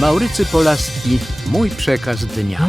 Maurycy Polaski, mój przekaz dnia.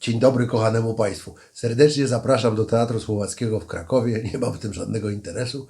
Dzień dobry kochanemu Państwu. Serdecznie zapraszam do Teatru Słowackiego w Krakowie. Nie mam w tym żadnego interesu.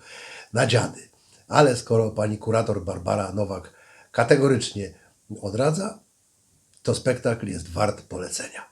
Na dziady. Ale skoro pani kurator Barbara Nowak kategorycznie odradza, to spektakl jest wart polecenia.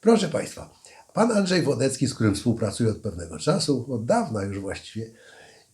Proszę Państwa, pan Andrzej Wodecki, z którym współpracuję od pewnego czasu, od dawna już właściwie,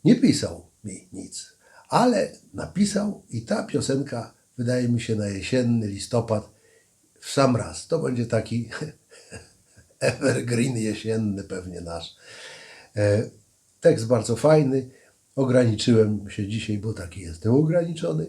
nie pisał mi nic, ale napisał i ta piosenka wydaje mi się na jesienny listopad w sam raz. To będzie taki evergreen jesienny pewnie nasz. E, tekst bardzo fajny. Ograniczyłem się dzisiaj, bo taki jestem ograniczony,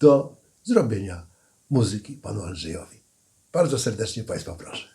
do zrobienia muzyki panu Andrzejowi. Bardzo serdecznie Państwa proszę.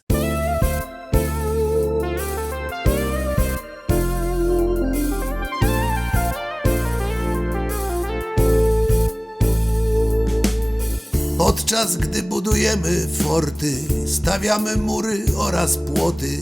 Podczas gdy budujemy forty, stawiamy mury oraz płoty,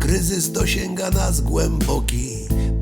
kryzys dosięga nas głęboki.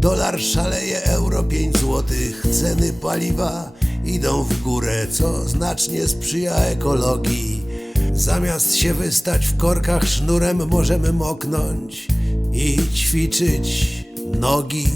Dolar szaleje, euro 5 złotych, ceny paliwa idą w górę, co znacznie sprzyja ekologii. Zamiast się wystać w korkach sznurem, możemy moknąć i ćwiczyć nogi.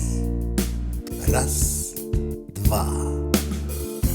Raz, dwa.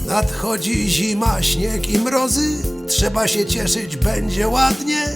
Nadchodzi zima, śnieg i mrozy, trzeba się cieszyć, będzie ładnie.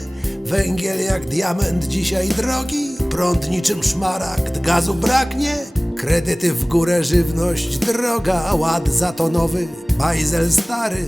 Węgiel jak diament dzisiaj drogi, prąd niczym szmaragd, gazu braknie. Kredyty w górę, żywność droga, ład za to nowy, bajzel stary.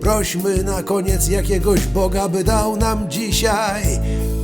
Prośmy na koniec jakiegoś Boga, by dał nam dzisiaj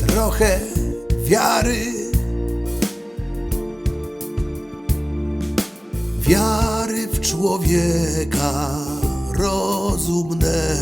trochę wiary. wiary człowieka rozumnego,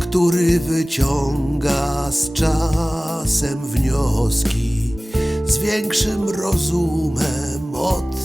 który wyciąga z czasem wnioski z większym rozumem od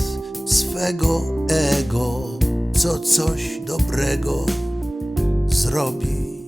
swego ego, co coś dobrego zrobi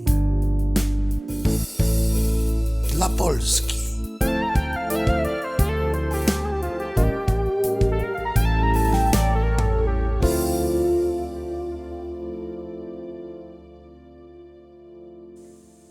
dla Polski.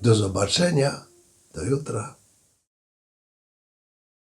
Do zobaczenia. Do jutra.